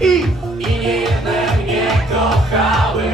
I, I nie jedne mnie kochały.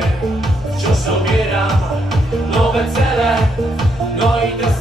Wciąż obieram nowe cele. No i te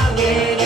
highway.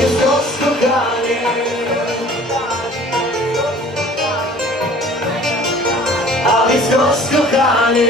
A więc chodź kochanie A więc chodź kochanie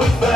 Both